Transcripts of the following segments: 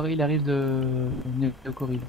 Il arri- il arrive de Néocoril.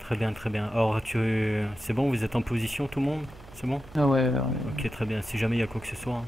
Très bien, très bien. Alors, tu... c'est bon, vous êtes en position tout le monde? C'est bon? Ah ouais, ouais. Ok, très bien. Si jamais il y a quoi que ce soit. hein.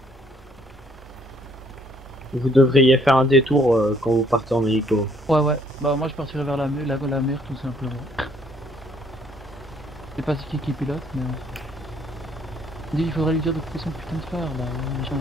Vous devriez faire un détour euh, quand vous partez en hélico. Ouais, ouais. Bah, moi je partirai vers la, mer- la, la mer tout simplement. Je sais pas c'est qui qui pilote, mais. Il faudrait lui dire de couper son putain de phare là, machin.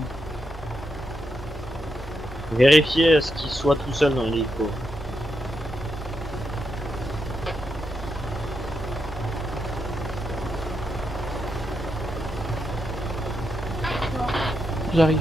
Vérifiez à ce qu'il soit tout seul dans l'hélico. J'arrive.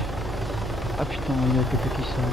Ah putain, il y a quelqu'un qui sort.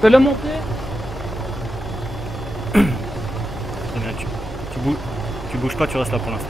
Fais la montée Très bien, tu, tu, bouges, tu bouges pas, tu restes là pour l'instant.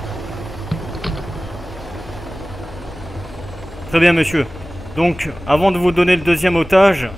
Très bien, monsieur. Donc, avant de vous donner le deuxième otage,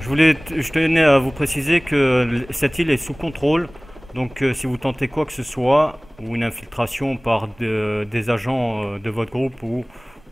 je voulais, je tenais à vous préciser que cette île est sous contrôle. Donc, euh, si vous tentez quoi que ce soit, ou une infiltration par de- des agents euh, de votre groupe ou,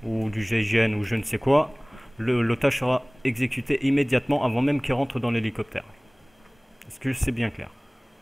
ou du GIGN ou je ne sais quoi, le- l'otage sera exécuté immédiatement avant même qu'il rentre dans l'hélicoptère. Est-ce que c'est bien clair?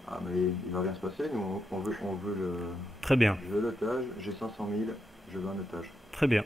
Ah mais il va rien se passer, nous on, on veut, on veut le... Très bien. Je veux l'otage, j'ai 500 000, je veux un otage. Très bien.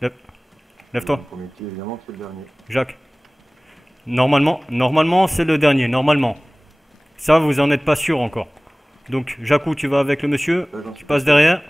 Lève- Lève-toi, évidemment, c'est le dernier. Jacques. Normalement, normalement, c'est le dernier, normalement. Ça, vous en êtes pas sûr encore. Donc, Jacques, tu vas avec le monsieur, Là, tu passes pas derrière?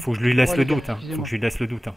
Faut que je lui laisse Ouais, le gars, doute, hein. Faut que je lui laisse le doute, hein.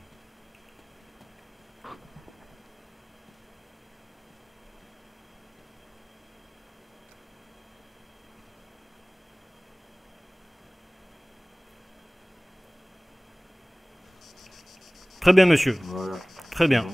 Très bien, monsieur. Voilà. Très bien.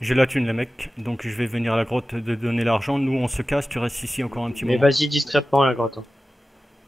J'ai la thune, les mecs. Donc, je vais venir à la grotte de donner l'argent. Nous, on se casse. Tu restes ici encore un petit Mais moment. vas-y discrètement la grotte.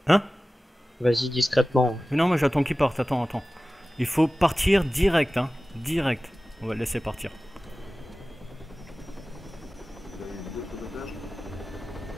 Hein. Vas-y discrètement. Mais non, mais j'attends qu'il parte. Attends, attends. Il faut partir direct, hein. Direct. On va le laisser partir.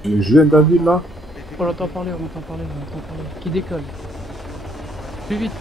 Euh, Julien David là On l'entend parler, on entend parler, on entend parler. Qui décolle Plus vite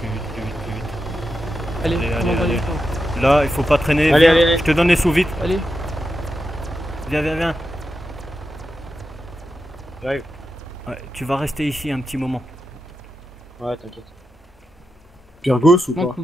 Plus vite, plus vite, plus vite. Allez, Allez, on allez, allez. les. Là, il faut pas traîner. Allez, Viens, allez, allez. Je te donne les sous vite. Allez, Viens, viens, viens. J'arrive. Ouais, tu vas rester ici un petit moment. Ouais, t'inquiète. Pierre Gosse ou pas bouge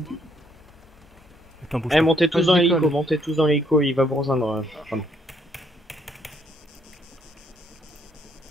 Eh, pas. montez tous dans l'hélico, montez tous dans l'hélico, il va vous rejoindre. euh, pardon.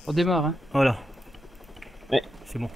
On démarre, hein. Voilà. Ouais. C'est bon.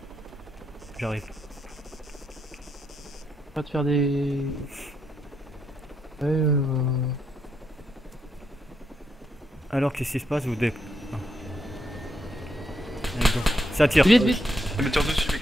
J'arrive. On va te faire des... Ouais, euh... Alors, qu'est-ce qui se passe Vous dé... Go. Ça tire. Vite, vite Je me tire dessus, mec.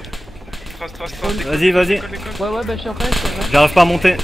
Trace, trace, trace. décolle, Vas-y, vas-y. Ouais, ouais, bah je suis suis après. J'arrive pas à monter.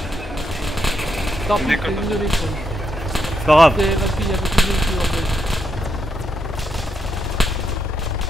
Tant pis, Décolle. désolé. quoi. C'est pas grave. C'est parce qu'il y avait plus de dessus, en fait.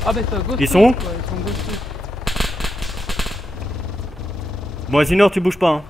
Ah bah c'est un ghost Ils sont où Ils sont ghost Bon, Asinor, tu bouges pas. Hein.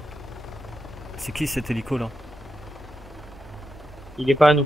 C'est qui cet hélico là? Il est pas à nous.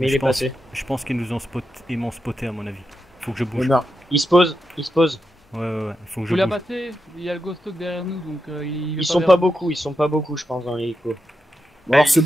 Mais Je il est pense- passé. Je pense qu'ils nous ont spot... ils m'ont spoté à mon avis. Faut que je bouge. Il se pose, il se pose. Ouais, ouais, ouais. Faut que je Vous la bouge. battez, il y a le ghost talk derrière nous donc euh, il, Ils sont pas nous. beaucoup, ils sont pas beaucoup, je pense, dans l'hélico. Bon, alors il-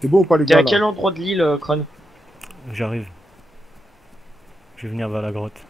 c'est beau ou pas les T'es gars à là quel endroit de l'île, euh, Kron J'arrive. Je vais venir vers la grotte.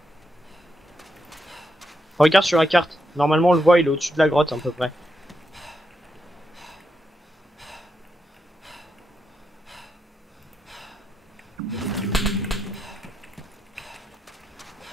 Regarde sur la carte. Normalement, on le voit, il est au-dessus de la grotte, à peu près.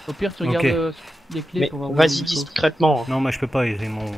Au pire tu Ok. regardes euh, les clés Mais pour voir où vas-y discrètement. Non, mais je peux pas. Ils m'ont.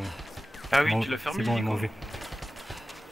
Ah oui, m'ont- tu l'as fermé C'est bon, ils m'ont vu.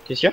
T'es sûr?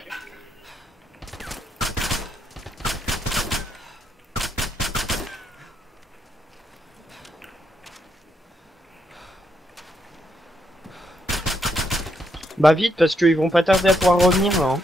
Bah vite parce qu'ils vont pas tarder à pouvoir revenir là. hein.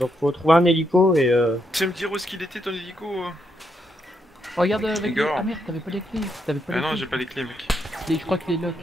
Donc faut trouver un hélico et euh... Tu sais me dire où est-ce qu'il était ton hélico euh Regarde avec les... Ah merde, t'avais pas les clés. T'avais pas Ah les non, j'ai pas les clés, mec. Et je crois qu'il est lock.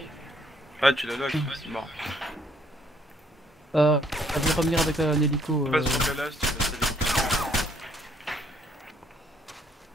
Ah, tu l'as là, c'est mort. Euh, ça veut revenir avec un hélico. Euh... Passe sur tu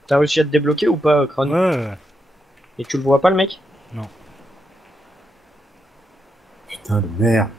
t'as réussi à te débloquer ou pas, Kron Ouais, ouais, ouais. Et tu le vois pas le mec? Putain de merde.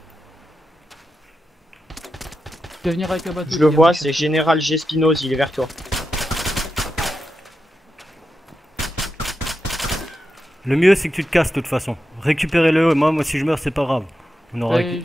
Tu vas venir avec un bateau. Je le vois, gars. c'est Général G. Spinoz, il est vers toi. Le mieux, c'est que tu te casses de toute façon. Récupérez-le, moi, moi, si je meurs, c'est pas grave. On aura. Je-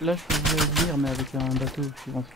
Là, je peux venir, mais avec un bateau. Je suis rentré.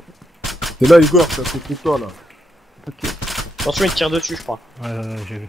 T'es là, Igor, à côté de toi là. Ok. Attention, il tire dessus, je crois. Ouais, ouais, ouais, j'ai vu.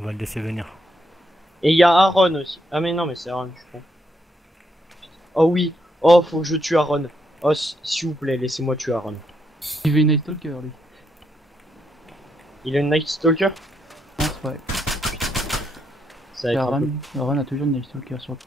On va le laisser venir. Et il y a Aaron aussi. Ah mais non, mais c'est Aaron, je crois. Oh oui. Oh, faut que je tue Aaron. Oh, s'il vous plaît, laissez-moi tuer Aaron. Il veut une Night Stalker, lui. Il a une Night Stalker Je pense, ouais. Ça va être Aaron, peu- Aaron a toujours une Night Stalker sur le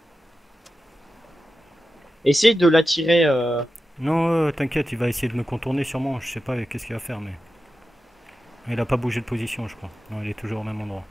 Essaye de l'attirer. Euh... Non, euh, t'inquiète, il va essayer de me contourner sûrement. Je sais pas qu'est-ce qu'il va faire, mais. Il a pas bougé de position, je crois. Non, il est toujours au même endroit.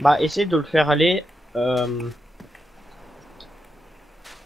Bah, essaye de le faire aller. Euh...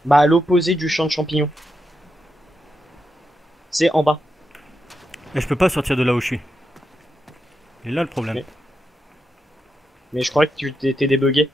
Bah, à l'opposé du champ de champignons. C'est en bas. Et je peux pas sortir de là où je suis. Et là le problème. Ok. Mais je crois que tu t'étais débugué.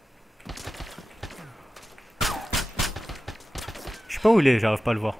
Je sais pas où il est, j'arrive pas à le voir.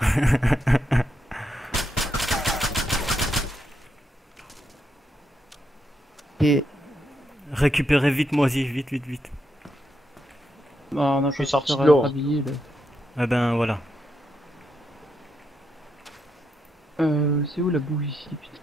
Et Récupérez vite Moisi, vite, vite, vite. bah, on a Je suis sorti de rhabiller, là. Eh ben voilà. Euh, c'est où la boue ici, putain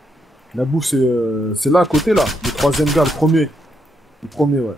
La boue, c'est euh, c'est là à côté là. Le troisième gars, le premier. Le premier, ouais.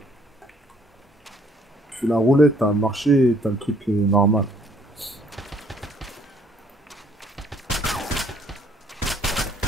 Tu fais la roulette, t'as un marché, t'as le truc euh, normal.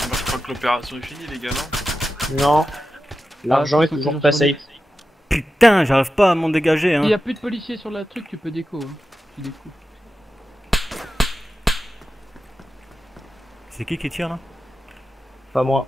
Moi, je crois que l'opération est finie, les gars, non? Non. L'argent est toujours pas safe. Putain, j'arrive pas à m'en dégager, hein. Il y a plus de policiers sur la truc, tu peux déco. Hein. Tu déco. C'est qui qui tire là? Pas moi.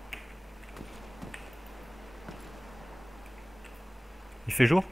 Il fait jour?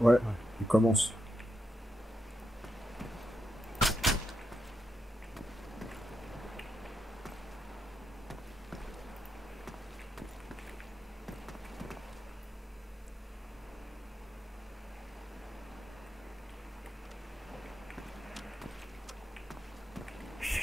Il commence.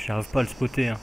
J'arrive pas à le spotter, hein.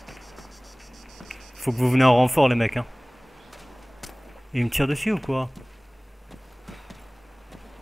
Faut que vous venez en renfort, les mecs, hein. Il me tire dessus ou quoi?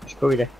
Je sais pas où il est.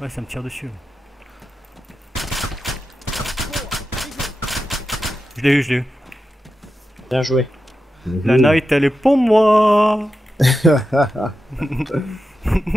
Ouais, ça me tire dessus. Je l'ai eu, je l'ai eu. Bien joué. La night, elle est pour moi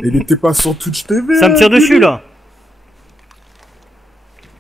Il était pas sur Twitch TV. Ça me tire dessus, là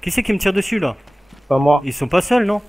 Qui c'est qui me tire dessus, là Pas moi. Ils sont pas seuls, non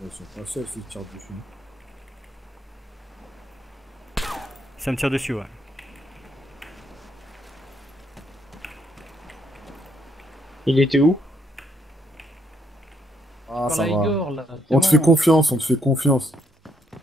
Ils sont pas seuls s'ils tirent dessus. Ça me tire dessus, ouais. Il était où? Ah, ça va. Igor, là. c'est On te fait confiance, on te fait confiance.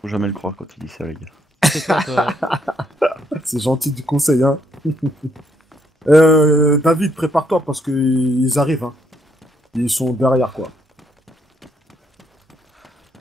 Faut jamais le croire quand il dit ça, les gars. C'est ça, toi. C'est gentil du conseil, hein. euh, David, prépare-toi parce que ils arrivent, hein. Ils sont derrière, quoi.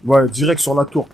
Ouais, direct sur la tour.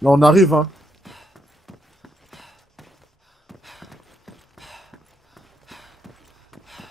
Là, on arrive, hein.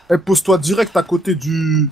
Eh, pose-toi direct à côté du...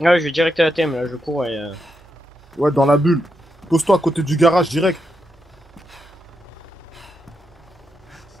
Ah ouais, je vais direct à la thème, là, je cours et... euh, Ouais, dans la bulle. Pose-toi à côté du garage, direct.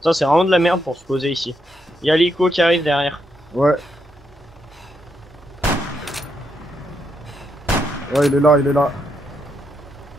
Ça, c'est vraiment de la merde pour se poser ici. Il y a l'hélico qui arrive derrière. Ouais. Ouais, il est là, il est là.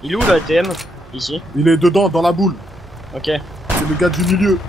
Il est où la TM Ici. Il est dedans, dans la boule. Ok. C'est le gars du milieu.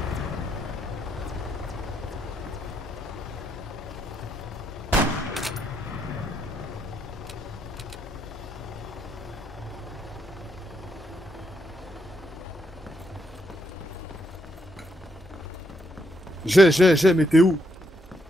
J'ai, j'ai, j'ai, mais t'es où?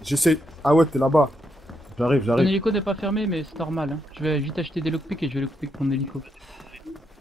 J'essaie. Ah ouais, t'es là-bas. J'arrive, j'arrive. hélico n'est pas fermé, mais c'est normal. Hein. Je vais vite acheter des lockpicks et je vais lockpick mon hélico.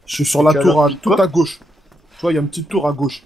Je suis sur la tour à, tout à gauche. Tu vois, il y a une petite tour à gauche.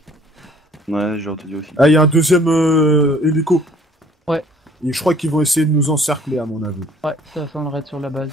Ouais, j'ai entendu aussi. Ah, il y a un deuxième euh, hélico. Et je crois qu'ils vont essayer de nous encercler, à mon avis. Ouais, ça sent le raid sur la base.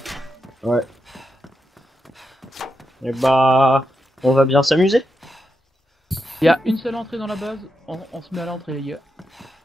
Et bah, on va bien s'amuser. Il y a une seule entrée dans la base, on, on se met à l'entrée les gars.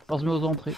On se met aux entrées.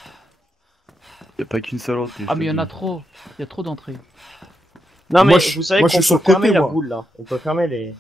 Y a pas qu'une seule entrée. Ah mais il y en a trop, il y a trop d'entrées. Non mais Moi, vous savez moi, qu'on je peut suis sur le fermer côté, la boule là. On peut fermer les,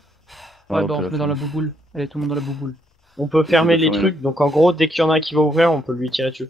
Ouais Ah, bah on se la met dans la bouboule. Allez tout le monde dans la bouboule. on peut fermer les fermer. trucs. Donc en gros, dès qu'il y en a un qui va ouvrir, on peut lui tirer dessus.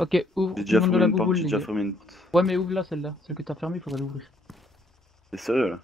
Ok, ouvre tout le monde dans la porte, bouboule j'ai les déjà gars. fermé une porte. Ouais mais ouvre là celle-là, celle que t'as fermée, il faudrait l'ouvrir. T'es sérieux là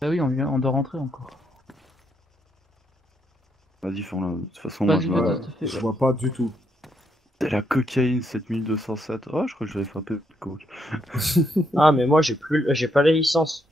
Bah oui, on, vient, on doit rentrer encore. Vas-y, ferme-la. De toute façon, moi je fait- Je vois pas du tout. C'est la cocaïne 7207. Oh, je crois que j'avais fait un peu de coke. Ah mais moi j'ai plus, j'ai pas les licences.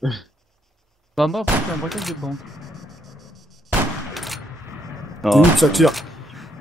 Bah moi fais un braquage de banque. C'est où que ça tire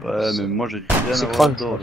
Ouais, mais moi j'ai rien C'est à voir dedans.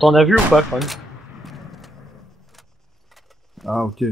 T'en as vu ou pas, Crunch Ah, ok.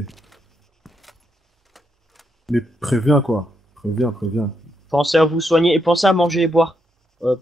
Mais préviens, quoi. Préviens, préviens. Pensez à vous soigner et pensez à manger et boire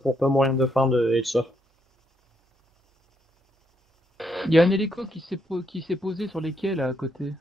pour pas mourir de faim de... et de soif. Il y a un hélico qui s'est po- qui s'est posé sur les quais là à côté.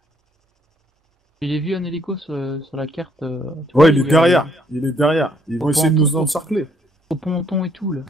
J'ai vu un hélico sur, sur la carte. euh, tu vois, Ouais, il est a- derrière. Il est derrière. Ils vont essayer de nous encercler. Au ponton et tout là.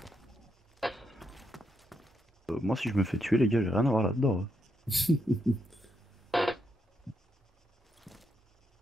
Euh, moi, si je me fais tuer, les gars, j'ai rien à voir là-dedans. hein.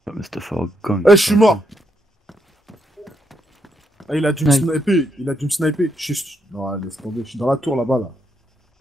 Ah, mais c'était fort gang. Eh, je suis mort Ah, il a dû me Ouais. sniper. Il a dû me sniper. Je suis... Non, laisse tomber. Je suis dans la tour, là-bas, là.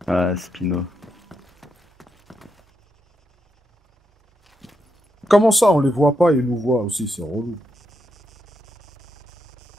Ah, Spino. Comment ça, on les voit pas et ils nous voient aussi C'est relou.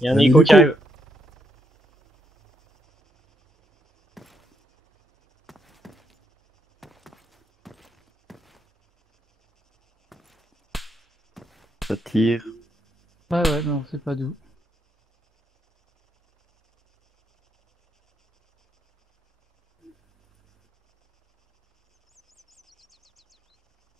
Il y a un hélico qui arrive. Ça tire. Ouais ouais mais on sait pas d'où.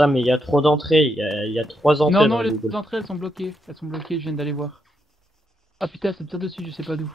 Putain, mais il y a trop d'entrées. Il y a, y a trois entrées Non non le les Google. entrées elles sont bloquées. Elles sont bloquées, je viens d'aller voir. Ah putain ça me tire dessus, je sais pas d'où.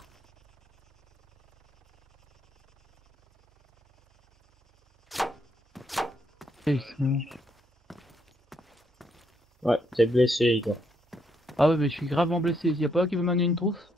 Ouais, t'es blessé, Igor. Ah ouais mais je suis gravement blessé. Y'a pas un qui veut m'amener une trousse?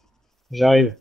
J'arrive.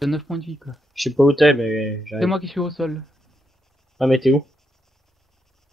J'ai 9 points de vie quoi. Je sais pas où t'es, mais C'est j'arrive. moi qui suis au sol. Ah, mais t'es où?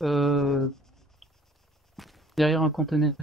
Euh... Derrière un conteneur.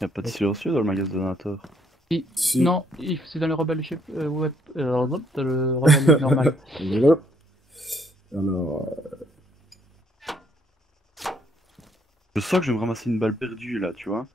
Y'a pas de silencieux dans le magasinateur. Si. Non, il- c'est dans le rebelle ship. Euh, ouais, euh, dans le rebelle normal. Alors, Je sens que je vais me ramasser une balle perdue là, tu vois.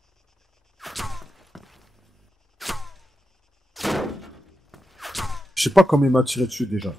je sais pas comment il m'a tiré dessus déjà.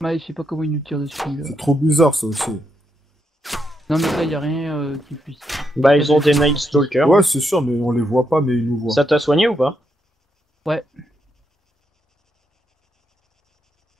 Ouais, je sais pas comment il nous tire dessus. C'est trop bizarre ça aussi. Non, mais ça, y a rien euh, qui puisse. Bah, ils ont des Night Stalkers. Ouais, c'est sûr, mais on les voit pas, mais ils nous voient. Ça t'a soigné ou pas?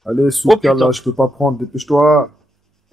Allez, Souka, Oh, putain. là, je peux pas prendre, dépêche-toi.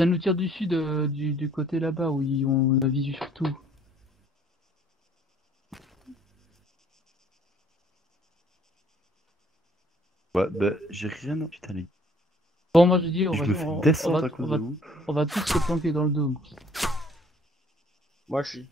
Ça nous tire du sud, euh, du, du côté là-bas où ils ont la visu sur tout. Ouais, bah j'ai rien. Putain, les Bon, moi je dis, on je va, me fais on, on descendre va, on va, on tous se planquer dans le dôme. Moi, je suis.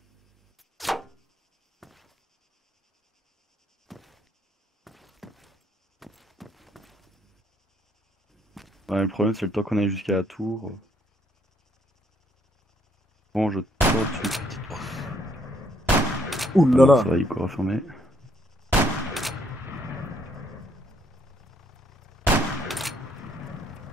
Ouais, le problème c'est le temps qu'on aille jusqu'à la tour. Bon, je tente une petite... Ouh là Ah là. Ça va, il pourra fermer.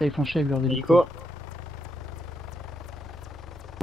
Là, ils font chier avec leur hélico. Nico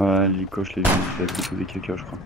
Ouais, l'hélico, je l'ai vu, il des caca, je crois.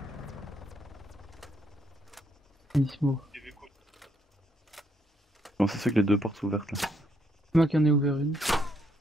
Finissimo. Bon, c'est sûr que les deux portes sont ouvertes là. C'est moi qui en ai ouvert une.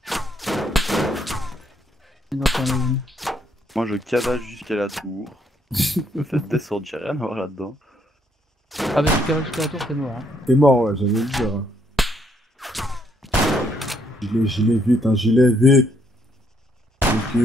C'est moi qui en ai une. Moi, je cavage jusqu'à la tour. Je me fais descendre, j'ai rien à voir là-dedans. Ah, bah, si tu cavales jusqu'à la tour, t'es mort. Hein. T'es mort, ouais, j'allais le dire. Hein. Gilet, gilet, vite, un gilet, vite. Ok.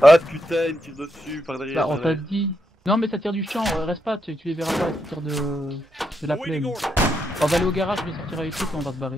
Ah putain, il me tire dessus par derrière. Bah, on t'a dit. Non, mais ça tire du champ, euh, reste pas, tu, tu les verras pas, ça tire de, de la plaine. On va aller au garage, je vais sortir avec trucs et on va se barrer.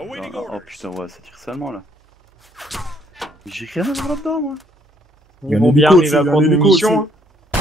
Ah, ah, oh putain, ouais, ça tire salement là. J'ai rien à voir là-dedans, moi. Il y a Ils vont bien arriver à prendre une mission. hein.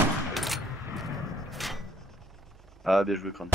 Ah, bien joué, crâne.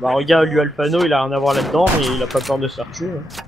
Bah regarde, lui Alpano, il a rien à voir là-dedans, mais il a pas peur de se faire tuer. hein.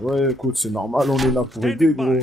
Bah ouais, écoute, c'est normal, on est là pour aider, gros.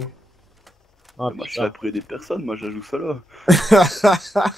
Ah moi, je suis là pour aider personne, moi, j'ajoute ça là.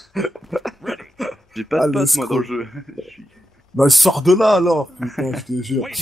J'ai pas Ah, de le passe, moi, dans le jeu. Suis- Bah sors de là alors, putain, je te jure.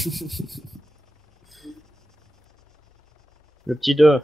Le petit 2.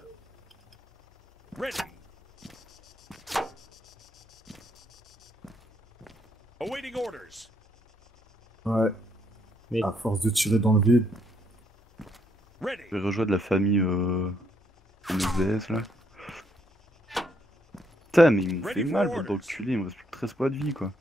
Ready. Awaiting orders. Ouais. Mais- À force de tirer dans le vide. Je vais rejoindre la famille euh... MSVS, là. Putain, mais il me fait mal, pour d'enculé, il me reste plus que 13 points de vie, quoi.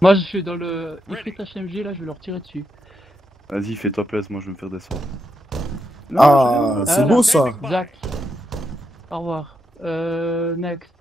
Moi, je suis dans le. Ifrit HMG, là, je vais leur tirer dessus. Vas-y, fais-toi place, moi, je vais me faire descendre. Non, Ah, c'est beau ça. Zach. Au revoir. Euh, next.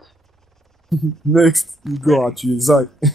Next, Igor a tué Zach.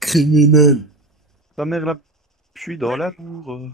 Criminel. Ta mère là, je suis dans la cour. euh.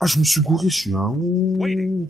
Ah, je me suis gouré, je suis un ouf. Waiting.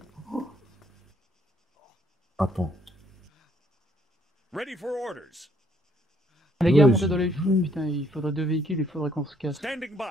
Attends. Ready for orders. Les gars, montez dans les choux. Putain, il faudrait deux véhicules, il faudrait qu'on se casse. Standing by.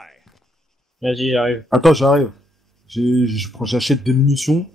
Vas-y, j'arrive. Attends, j'arrive. J'ai- je prends- J'achète des munitions.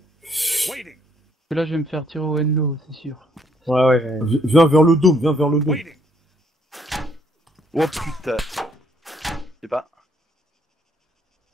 Waiting. Que là, je vais me faire tirer au Enlo, c'est sûr. Ouais, ouais, ouais. Vi- Viens vers le dôme, viens vers le dôme. Waiting. Oh putain. Je sais pas.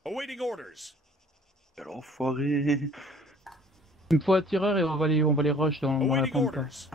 Awaiting orders. Quel enfoiré. Il me faut un tireur et on va les, on va les rush dans, dans la orders.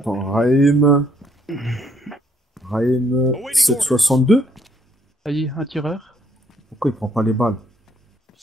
Attends, Raïm. Raïm 762 Vas-y, un tireur. Pourquoi il prend pas les balles?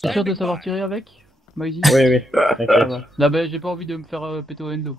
T'es sûr de savoir tirer avec Maisy Oui, oui. T'inquiète. va. Là, bah, j'ai pas envie de me faire euh, péter au Endo.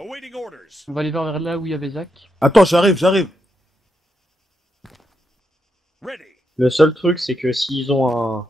Awaiting orders. On va aller vers là où il y avait Zach. Attends, j'arrive, j'arrive. Le seul truc, c'est que s'ils ont un.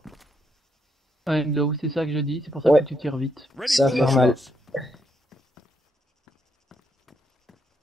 Un Endo, c'est ça que je dis, c'est pour ça Ouais. que tu tires vite. Ça va faire mal. Si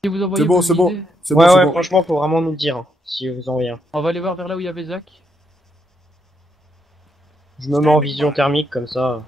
vous envoyez C'est bon, c'est bon. Ouais, bon, ouais, bon. franchement, faut vraiment nous dire. hein, si vous en rien. on va aller voir vers là où il y avait Zach. Je me mets en vision thermique comme ça.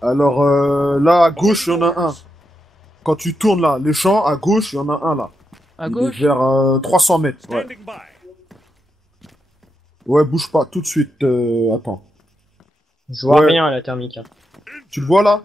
Alors euh, là, à gauche, il y en a un. Quand tu tournes là, les champs, à gauche, il y en a un là. À gauche vers euh, 300 mètres. Ouais. Ouais, bouge pas, tout de suite. euh, attends. Je vois Ouais. rien à la thermique. hein. Tu le vois là?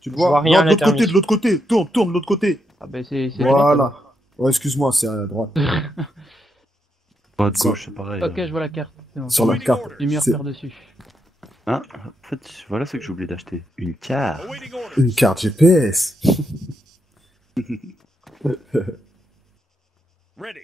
Tu le Je vois, vois? rien Non, à de la l'autre côté, thermique. de l'autre côté. Tourne, tourne de l'autre côté. Ah bah c'est... Voilà. Ouais, excuse-moi, c'est à droite. Droite, gauche, c'est pareil. Ok, je vois la carte. Bon. Sur la carte. Lumière par-dessus. Hein? En fait, voilà ce que j'ai oublié d'acheter. Une carte. Une carte GPS. Ready.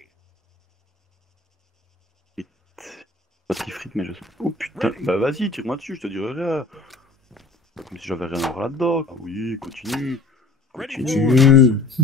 Pas qui frite, mais je sais. Oh putain. Bah vas-y, tire-moi dessus, je te dirai rien. Comme si j'avais rien à voir là-dedans. Ah oui, continue. Ready Continue. Tu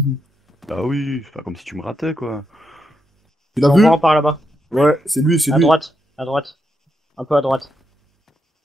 Bah oui, c'est pas comme si tu me ratais quoi. l'as On vu voit par là-bas. Ouais, c'est lui, c'est À lui. droite. À droite. Un peu à droite.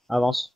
Avance.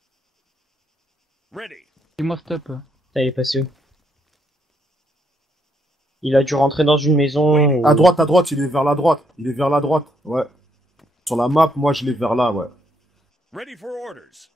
Ready. Dis-moi stop. Putain, il est passé où? Il a dû rentrer dans une maison. ou- À droite, à droite, il est vers la droite. Il est vers la droite. Ouais. Sur la map, moi, je l'ai vers là, ouais. Ready for orders.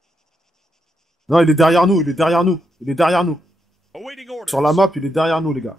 Non, il est derrière nous, il est derrière nous. Il est derrière nous. Sur la map, il est derrière nous, les gars.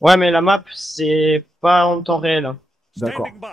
Ouais, mais la map, c'est pas en temps réel. hein. D'accord. Standing by.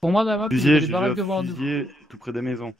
Pour moi, la map, il un devant nous. tout près des maisons.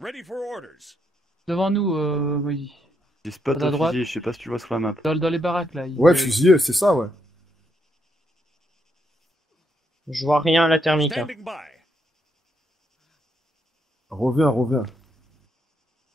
Ready for orders. Devant nous, euh, Moïse. J'ai spot À droite. fusillé, je sais pas si tu vois sur la map. Dans, dans les baraques, là. il- Ouais, fusillé, c'est ça, ouais. Je vois rien à la thermique. hein. Reviens, reviens.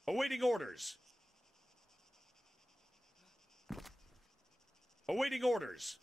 Awaiting orders. Awaiting orders.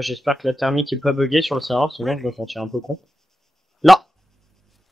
J'espère que la thermique est pas buggée sur le serveur, sinon je me sentir un peu con. Là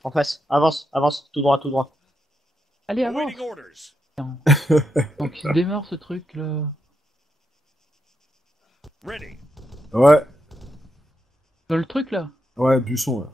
En face. Avance, avance. Tout droit, tout droit. Allez, avance. Donc il se démarre ce truc, là. Ready. Ouais, Dans le truc, là ouais, Buisson, ouais.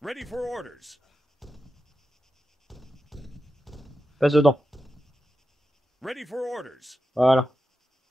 Ready for orders. Passe dedans. Ready for orders. Voilà.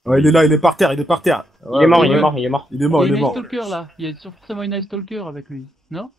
Ouais, il est là, il est par terre, il est par terre. Il est mort, il est mort, il est mort. Il est mort, il il y est a une mort. stalker là. Il y a forcément une ice stalker avec lui. Non?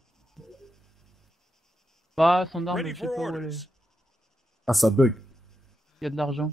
Bah, son arme, Ready je sais pas où elle est. Ah, ça bug. Il y a de l'argent.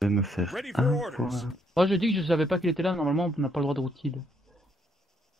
Je vais me faire Ready for un orders. point. Moi, je dis que je savais pas qu'il était là. Normalement, on n'a pas le droit de routine.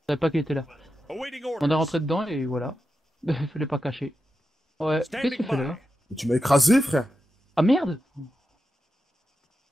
Je savais pas qu'il était là. On est rentré dedans et voilà. Il fallait pas cacher. Ouais, qu'est-ce que tu fais là? Tu m'as écrasé, frère. Ah merde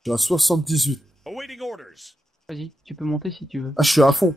Je suis à 78. Awaiting orders. Vas-y, tu peux monter si tu veux. Ah, je suis à fond.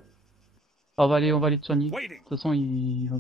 Ah, on va aller, on va aller te soigner. De toute façon, il va.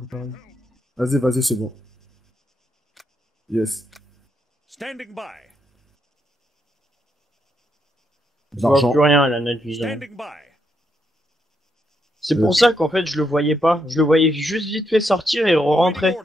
Vas-y, vas-y, c'est bon. Yes. Standing by. Je vois l'argent. plus rien à la night vision. Standing by. C'est pour ça qu'en fait je le voyais pas. Je le voyais juste vite fait sortir et rentrer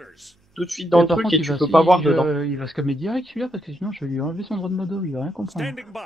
tout de suite dans Et le truc contre, et tu va- peux pas il voir dedans. Il va se calmer direct celui-là parce que sinon je vais lui enlever son droit de modo, il va rien comprendre. Standing by.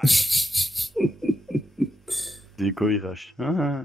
Déco, il rage. Ah,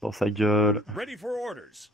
dans sa gueule. Ready for orders.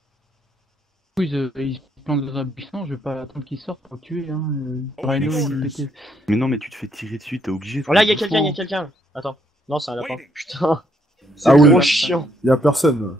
Oui, il, il se je vais pas attendre qu'il sorte pour le tuer. Hein. euh, Oh, Rhino, il. Mais non, mais tu te fais tirer dessus, t'es obligé. Voilà, il y a quelqu'un, il y a quelqu'un. Attends. Non, c'est un lapin. Putain. C'est Ah oui. trop chiant. Il y a personne.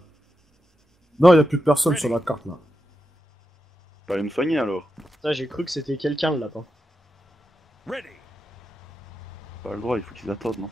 Non, il y a plus personne sur la carte là. Pas aller me soigner alors. Ça, j'ai cru que c'était quelqu'un le lapin. Ready. Pas le droit, il faut qu'ils attendent, non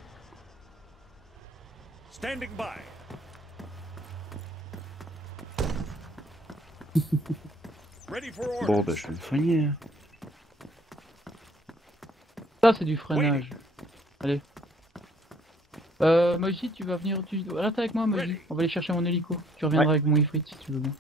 Standing by. Ready for orders. Bon, bah je vais me soigner. Ça, c'est du freinage. Allez. Euh, Moji, tu vas venir. Tu... Reste avec moi, Moji. On va aller chercher mon hélico. Tu reviendras avec mon Ifrit si tu veux bien.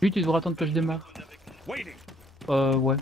Lui, tu devras attendre que je démarre. Waiting. Euh, ouais.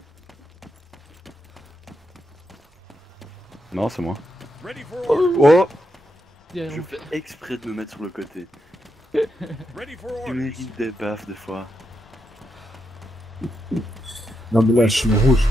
Non, c'est moi. Ready for orders. Oh Derrière Je fais exprès de me mettre sur le côté. Ready for Tu mérites des baffes des fois. Non, mais là, je suis rouge.